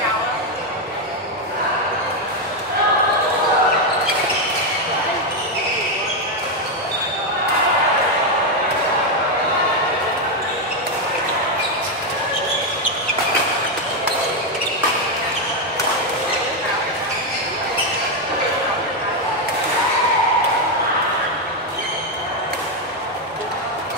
out.